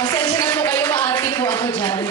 Pasensya na po kayo, maarte po ako dyan.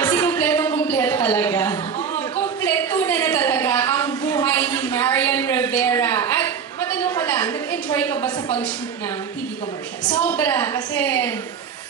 Kasi kumpletong-kumpleto talaga. Oh, kompleto na na talaga ang buhay ni Marian Rivera. At matanong ka lang, nag-enjoy ka ba sa pag-shoot ng TV commercial? Sobra, kasi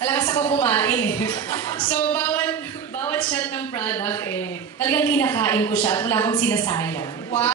talagas ako kumain. So, bawat, bawat shot ng product eh, talagang kinakain ko siya at wala akong sinasayang.